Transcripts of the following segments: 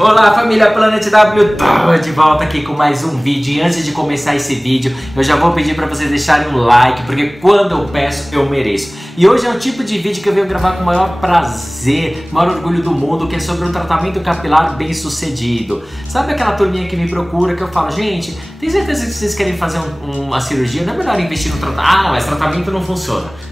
Olá família Planet W, de volta aqui com mais um vídeo e antes de começar esse vídeo eu já vou pedir para vocês deixarem um like porque quando eu peço eu mereço. E hoje é o tipo de vídeo que eu venho gravar com o maior prazer, maior orgulho do mundo, que é sobre um tratamento capilar bem sucedido. Sabe aquela turminha que me procura que eu falo, gente, tem certeza que vocês querem fazer um, uma cirurgia? Não é melhor investir no tratamento? Ah, mas tratamento não funciona.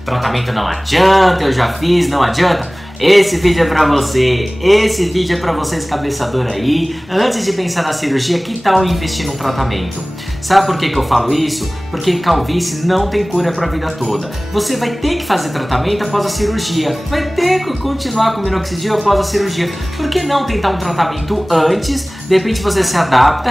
Tratamento não adianta, eu já fiz, não adianta. Esse vídeo é pra você, esse vídeo é pra vocês cabeçador aí. Antes de pensar na cirurgia, que tal investir num tratamento? Sabe por que, que eu falo isso? Porque calvície não tem cura pra vida toda. Você vai ter que fazer tratamento após a cirurgia, vai ter que continuar com minoxidil após a cirurgia. Por que não tentar um tratamento antes? De repente você se adapta,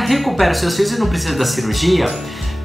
recupera seus fios e não precisa da cirurgia?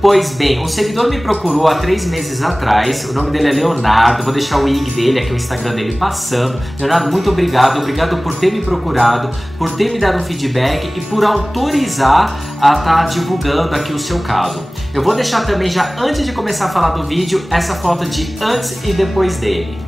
Pois bem, um seguidor me procurou há três meses atrás, o nome dele é Leonardo, vou deixar o IG dele aqui, o Instagram dele passando. Leonardo, muito obrigado, obrigado por ter me procurado, por ter me dado um feedback e por autorizar a estar tá divulgando aqui o seu caso. Eu vou deixar também, já antes de começar a falar do vídeo, essa foto de antes e depois dele.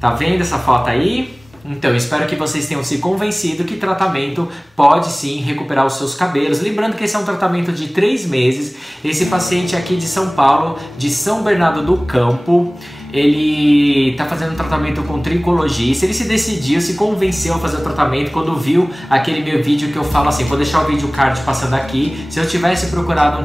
Tá vendo essa foto aí? Então, espero que vocês tenham se convencido que tratamento pode sim recuperar os seus cabelos. Lembrando que esse é um tratamento de três meses. Esse paciente aqui de São Paulo, de São Bernardo do Campo, ele está fazendo um tratamento com tricologista, ele se decidiu, se convenceu a fazer o tratamento quando viu aquele meu vídeo que eu falo assim, vou deixar o vídeo card passando aqui, se eu tivesse procurado um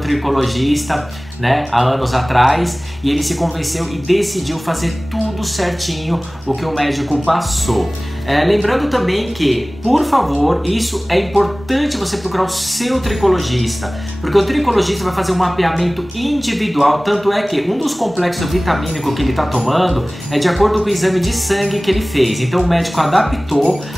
tricologista, né, há anos atrás, e ele se convenceu e decidiu fazer tudo certinho o que o médico passou. É, lembrando também que, por favor, isso é importante você procurar o seu tricologista, porque o tricologista vai fazer um mapeamento individual. Tanto é que um dos complexos vitamínicos que ele está tomando é de acordo com o exame de sangue que ele fez. Então o médico adaptou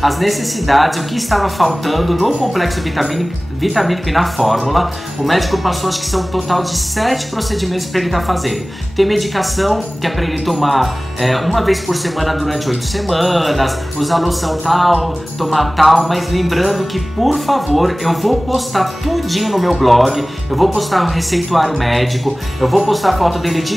as necessidades, o que estava faltando no complexo vitamínico, vitamínico e na fórmula. O médico passou, acho que são um total de sete procedimentos para ele estar tá fazendo. Tem medicação que é para ele tomar é, uma vez por semana durante oito semanas, os usar loção tal, tomar tal, mas lembrando que, por favor, eu vou postar tudinho no meu blog, eu vou postar o receituário médico, eu vou postar a foto dele de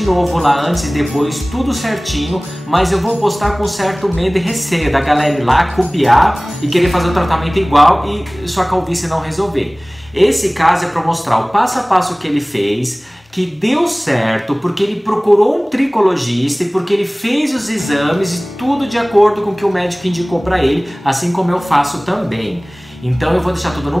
novo lá antes e depois, tudo certinho, mas eu vou postar com certo medo e receio da galera ir lá copiar e querer fazer o tratamento igual e sua calvície não resolver. Esse caso é para mostrar o passo a passo que ele fez, que deu certo porque ele procurou um tricologista e porque ele fez os exames e tudo de acordo com o que o médico indicou para ele, assim como eu faço também. Então eu vou deixar tudo no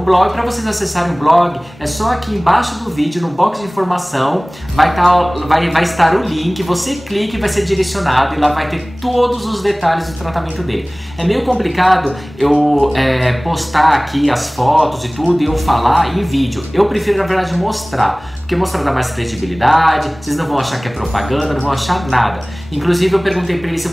blog. Para vocês acessarem o blog, é só aqui embaixo do vídeo, no box de informação, vai, tá, vai, vai estar o link. Você clica e vai ser direcionado e lá vai ter todos os detalhes do tratamento dele. É meio complicado eu é, postar aqui as fotos e tudo e eu falar em vídeo. Eu prefiro, na verdade, mostrar. Porque mostrar dá mais credibilidade, vocês não vão achar que é propaganda, não vão achar nada. Inclusive eu perguntei para ele se eu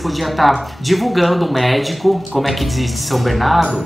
podia estar tá divulgando o médico, como é que diz São Bernardo,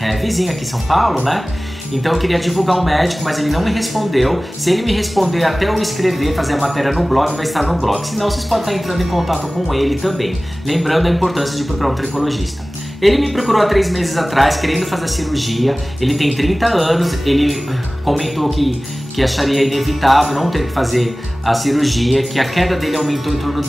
é, vizinho aqui em São Paulo, né? Então eu queria divulgar o médico, mas ele não me respondeu. Se ele me responder até eu escrever, fazer a matéria no blog, vai estar no blog. Senão vocês podem estar entrando em contato com ele também. Lembrando a importância de procurar um tricologista. Ele me procurou há três meses atrás, querendo fazer cirurgia. Ele tem 30 anos, ele comentou que, que acharia inevitável não ter que fazer a cirurgia, que a queda dele aumentou em torno de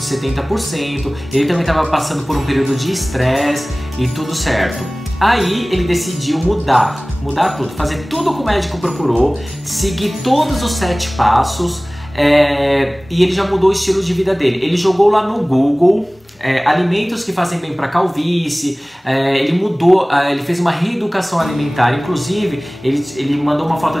70%. Ele também estava passando por um período de estresse e tudo certo. Aí ele decidiu mudar, mudar tudo, fazer tudo que o médico procurou, seguir todos os sete passos é, e ele já mudou o estilo de vida dele. Ele jogou lá no Google é, alimentos que fazem bem para calvície, é, ele mudou, é, ele fez uma reeducação alimentar, inclusive ele, ele mandou uma foto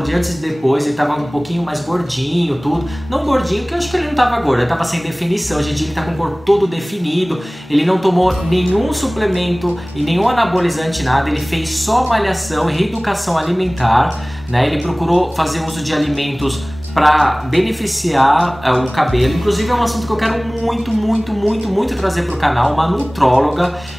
de antes e depois, ele estava um pouquinho mais gordinho, tudo, não gordinho, porque eu acho que ele não estava gordo, ele estava sem definição, hoje em dia ele está com o corpo todo definido, ele não tomou nenhum suplemento e nenhum anabolizante, nada, ele fez só malhação e reeducação alimentar, né? ele procurou fazer uso de alimentos para beneficiar uh, o cabelo. Inclusive é um assunto que eu quero muito, muito, muito, muito trazer para o canal, uma nutróloga,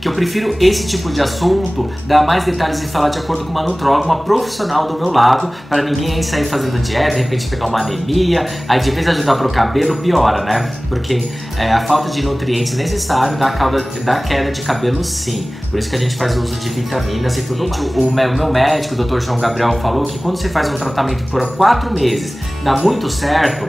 que eu prefiro esse tipo de assunto, dar mais detalhes e falar de acordo com uma nutróloga, uma profissional do meu lado, para ninguém aí sair fazendo dieta, de repente pegar uma anemia, aí de vez ajudar para o cabelo, piora, né? Porque é, a falta de nutrientes necessários dá, cauda, dá queda de cabelo sim. Por isso que a gente faz uso de vitaminas e tudo mais. O, o meu médico, o Dr. João Gabriel, falou que quando você faz um tratamento por quatro meses, dá muito certo,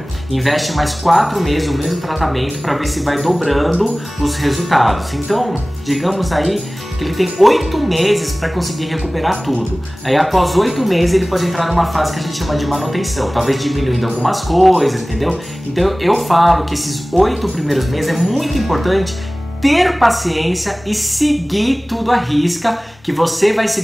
investe mais quatro meses o mesmo tratamento para ver se vai dobrando os resultados. Então, digamos aí que ele tem oito meses para conseguir recuperar tudo. Aí após oito meses ele pode entrar numa fase que a gente chama de manutenção, talvez diminuindo algumas coisas, entendeu? Então eu falo que esses oito primeiros meses é muito importante ter paciência e seguir tudo à risca, que você vai se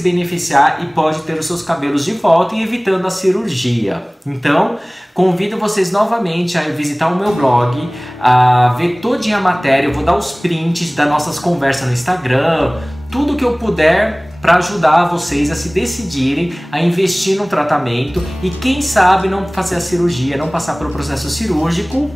beneficiar e pode ter os seus cabelos de volta e evitando a cirurgia. Então, convido vocês novamente a visitar o meu blog, a ver todinha a matéria, eu vou dar os prints das nossas conversas no Instagram, tudo que eu puder para ajudar vocês a se decidirem a investir no tratamento e quem sabe não fazer a cirurgia, não passar pelo processo cirúrgico.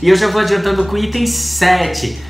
E eu já vou adiantando com o item 7 Uh,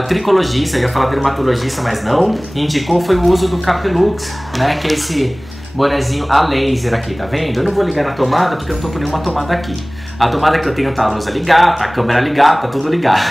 o tricologista, eu ia falar dermatologista, mas não, indicou foi o uso do Capelux, né, que é esse bonezinho a laser aqui, tá vendo? Eu não vou ligar na tomada porque eu não tô com nenhuma tomada aqui. A tomada que eu tenho tá a luz ligada, tá a câmera ligada, tá tudo ligado.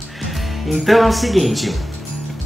então é o seguinte,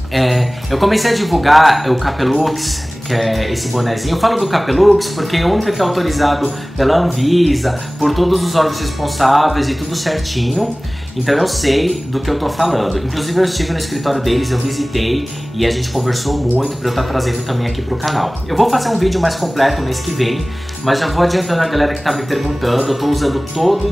é, eu comecei a divulgar o Capelux que é esse bonezinho. Eu falo do Capelux porque é o único que é autorizado pela Anvisa, por todos os órgãos responsáveis e tudo certinho. Então eu sei do que eu tô falando. Inclusive eu estive no escritório deles, eu visitei e a gente conversou muito para eu estar tá trazendo também aqui pro canal. Eu vou fazer um vídeo mais completo mês que vem, mas já vou adiantando a galera que tá me perguntando. Eu tô usando todo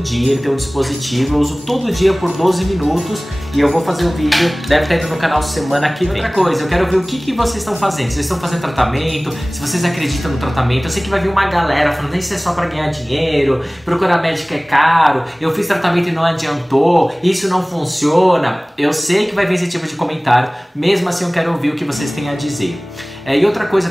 dia, ele tem um dispositivo, eu uso todo dia por 12 minutos e eu vou fazer um vídeo, deve estar tá indo no canal semana que vem. Outra coisa, eu quero ver o que, que vocês estão fazendo. Se vocês estão fazendo tratamento, se vocês acreditam no tratamento. Eu sei que vai vir uma galera falando, isso é só para ganhar dinheiro, procurar médico é caro, eu fiz tratamento e não adiantou isso não funciona, eu sei que vai vir esse tipo de comentário, mesmo assim eu quero ouvir o que vocês têm a dizer. É, e outra coisa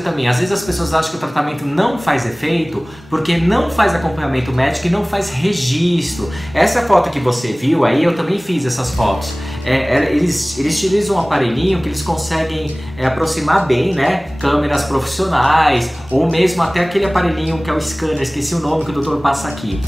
também, às vezes as pessoas acham que o tratamento não faz efeito porque não faz acompanhamento médico e não faz registro. Essa foto que você viu aí, eu também fiz essas fotos. É, é, eles, eles utilizam um aparelhinho que eles conseguem é, aproximar bem, né? Câmeras profissionais, ou mesmo até aquele aparelhinho que é o scanner, esqueci o nome que o doutor passa aqui.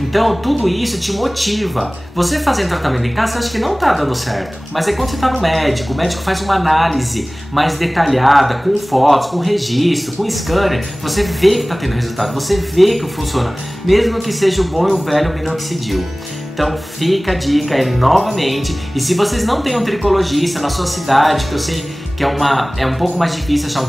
Então, tudo isso te motiva. Você fazendo tratamento em casa, você acha que não está dando certo. Mas é quando você está no médico, o médico faz uma análise mais detalhada, com fotos, com registro, com scanner, você vê que está tendo resultado, você vê que funciona, mesmo que seja o bom e o velho minoxidil. Então fica a dica aí novamente. E se vocês não têm um tricologista na sua cidade, que eu sei que é, uma, é um pouco mais difícil achar um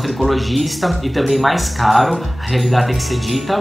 tricologista e também mais caro, a realidade tem que ser dita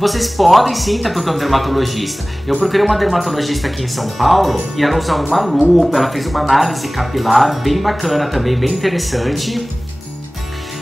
vocês podem sim estar procurando um dermatologista. Eu procurei uma dermatologista aqui em São Paulo e ela usa uma lupa, ela fez uma análise capilar bem bacana também, bem interessante.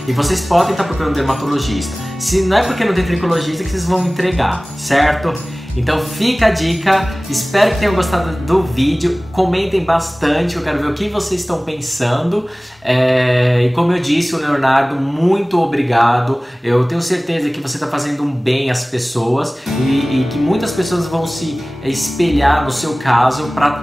E vocês podem estar procurando um dermatologista. Se não é porque não tem tricologista que vocês vão entregar, certo? Então fica a dica, espero que tenham gostado do vídeo, comentem bastante, eu quero ver o que vocês estão pensando. É, e como eu disse, o Leonardo, muito obrigado. Eu tenho certeza que você está fazendo um bem às pessoas e, e, que muitas pessoas vão se espelhar no seu caso para estar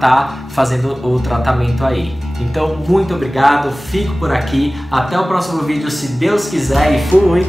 tá fazendo o tratamento aí. Então, muito obrigado, fico por aqui, até o próximo vídeo, se Deus quiser, e fui!